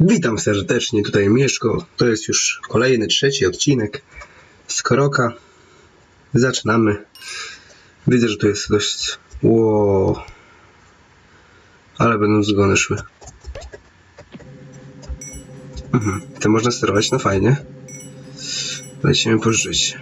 Witam serdecznie, tutaj Mieszko. To jest już kolejny, trzeci odcinek z Koroka. Zaczynamy. Widzę, że tu jest dość... Ło. Ale będą zgony szły. Mhm. To można sterować, no fajnie. Lecimy po życie.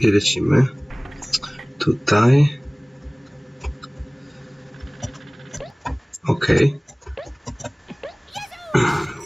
I lecimy. Tutaj. Okej.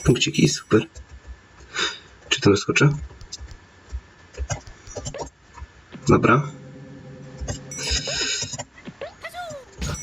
Punkciki, super. Czy to doskoczę? Dobra.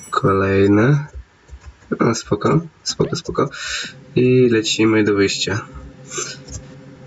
Kolejne. No, spoko, spoko, spoko. I lecimy do wyjścia.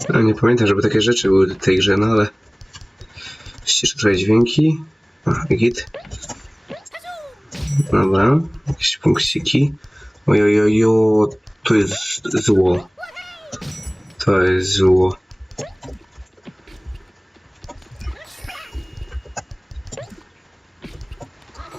No, nie pamiętam, żeby takie rzeczy były w tej grze, no ale... Ściszę trochę dźwięki. A, git. Dobra, jakieś punkciki. Ojojojo, to jest zło. To jest zło.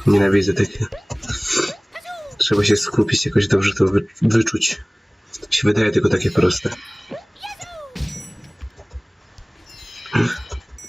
Nienawidzę takiego. Trzeba się skupić, jakoś dobrze to wy wyczuć. Się wydaje tylko takie proste.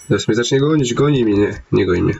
Zaraz mnie zacznie gonić, goni mnie, nie, nie goni mnie.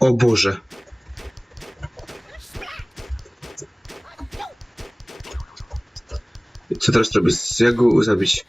O Boże. Co teraz robić? Jak go zabić?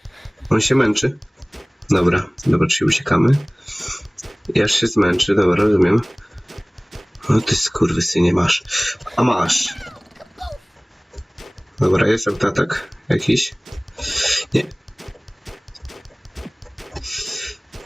On się męczy. Dobra, dobra, czyli uciekamy. Aż się zmęczy, dobra, rozumiem. No ty skurwysynie masz. A masz. Dobra, jest autoatak jakiś. Nie.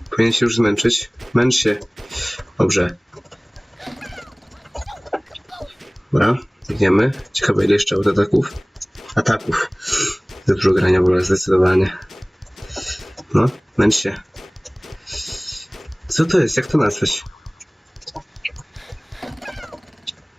Powinien się już zmęczyć. Męcz się. Dobrze. Dobra, biegniemy. Ciekawe ile jeszcze autoataków. Ataków. Za dużo grania wolę zdecydowanie. No, męcz się. Co to jest? Jak to nazwać?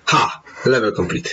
Ha! Level complete.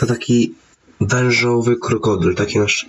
To taki wężowy krokodyl, taki nasz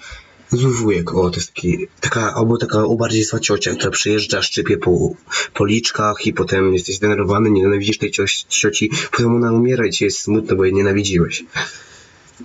zuwujek. O, to jest taki, taka, albo taka ubardziejsła ciocia, która przyjeżdża, szczypie po policzkach i potem jesteś zdenerwowany, nienawidzisz tej cioci, potem ona umiera i ci jest smutno, bo jej nienawidziłeś.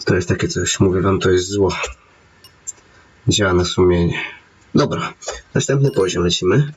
To jest takie coś, mówię wam, to jest zło. Działa na sumienie. Dobra, następny poziom lecimy.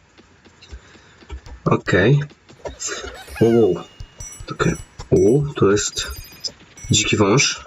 Okej. Okay. Wow. Okay. to jest dziki wąż.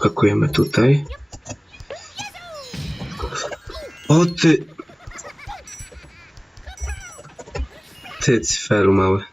Skakujemy tutaj. O ty! Ty cfelu mały.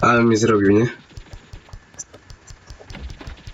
Ale mnie zrobił, nie?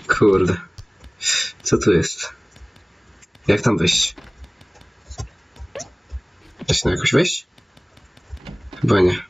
Kurde. Co tu jest? Jak tam wejść? Da się na jakoś wejść? Chyba nie.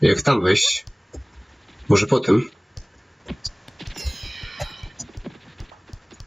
Jak tam wejść? Może potem?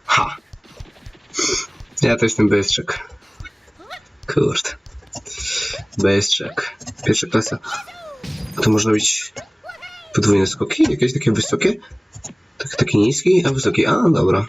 Ha! Ja to jestem bystrzek. Kurde. Bystrzek. Pierwsza klasa. To można być podwójne skoki? Jakieś takie wysokie? Tak, taki niski, a wysoki. A, dobra.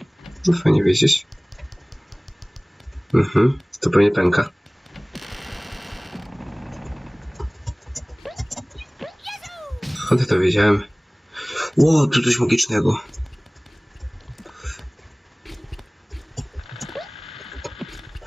No fajnie wiedzieć. Mhm, to pewnie pęka. Skąd to wiedziałem? Ło, tu coś magicznego.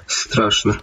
Straszne.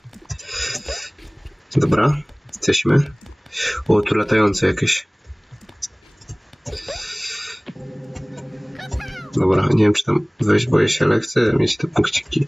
Dobra, jesteśmy. O, tu latające jakieś. Dobra, nie wiem czy tam wejść, boję się, ale chcę mieć te punkciki.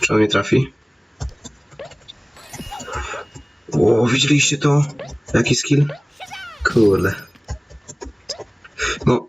Czy on mnie trafi? O, widzieliście to? Jaki skill? Kurde. No.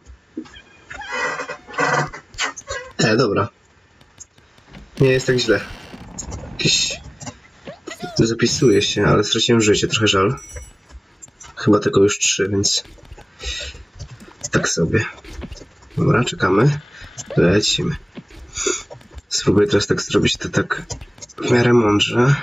E, dobra. Nie jest tak źle. Jakiś... Zapisuje się, ale straciłem życie, trochę żal. Chyba tylko już trzy, więc... Tak sobie. Dobra, czekamy. Lecimy. Spróbuję teraz tak zrobić to tak w miarę mądrze.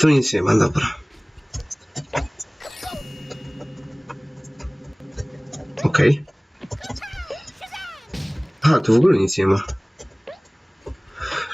Tu nic nie ma, dobra. Okej. A, tu w ogóle nic nie ma.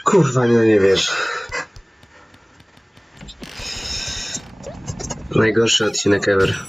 Kurwa, no nie wiesz. Najgorszy odcinek ever.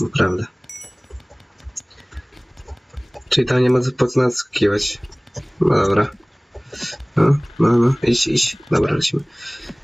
Naprawdę. Czyli tam nie ma co podnaskiwać. No dobra. No, no, no, idź, idź. Dobra, lecimy.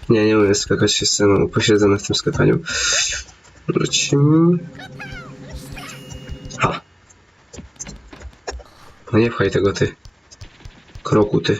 Nie, nie umiem skakać, jestem upośledzony w tym skakaniu. Lecimy. Ha. No nie pchaj tego ty. Kroku ty.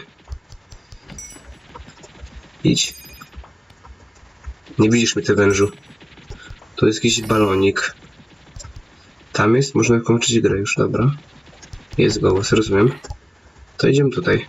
Idź. Nie widzisz mnie ty wężu. Tu jest jakiś balonik. Tam jest? Można kończyć grę już, dobra. Jest głos, rozumiem. To idziemy tutaj.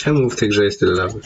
Czemu w tej grze jest tyle lawy?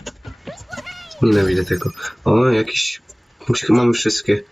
Nienawidzę tego. O, jakiś... Mamy wszystkie.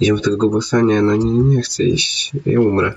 Idziemy do tego gobosa? Nie, no nie, nie chcę iść. Ja umrę.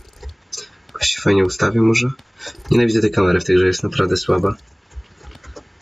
Jakoś się fajnie ustawię może? Nienawidzę tej kamery w tej grze, jest naprawdę słaba.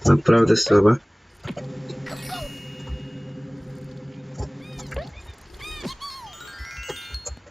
Naprawdę słaba.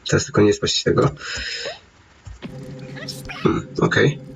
Teraz tylko nie spaść tego. Hmm, okej.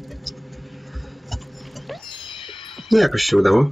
No jakoś się udało.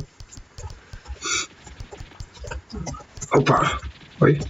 Opa! Oj.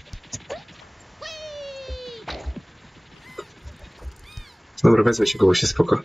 Dobra, wezmę się koło się spoko.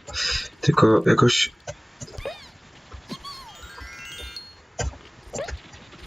Tylko jakoś...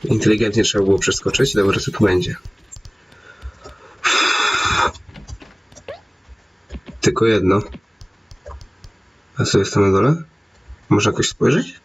Inteligentnie trzeba było przeskoczyć. Dobra, co tu będzie? Tylko jedno. A co jest tam na dole? Można jakoś spojrzeć?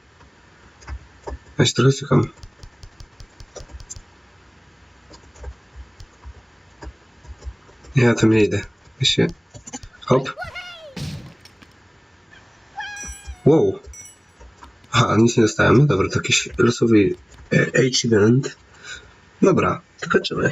Ja się trochę. Nie, ja tam nie idę. Ja się... Hop. Wow. Aha, nic nie dostałem. Dobra, to jakiś losowy e, achievement. Dobra, to kończymy.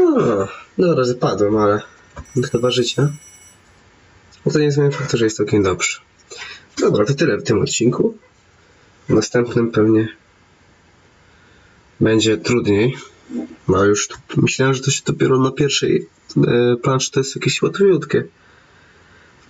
O, dobra, zapadłem, ale chyba życia. No to nie zmienia faktu, że jest całkiem dobrze. Dobra, to tyle w tym odcinku. Następnym pewnie będzie trudniej. Bo już myślałem, że to się dopiero na pierwszej e, planszy to jest jakieś łatwiutkie.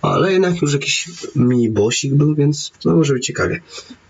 Ale jednak już jakiś mini bossik był, więc no może być ciekawie.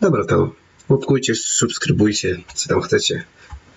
Dobra, to łapkujcie, subskrybujcie, co tam chcecie.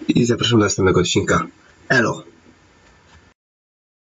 I zapraszam do następnego odcinka. Elo!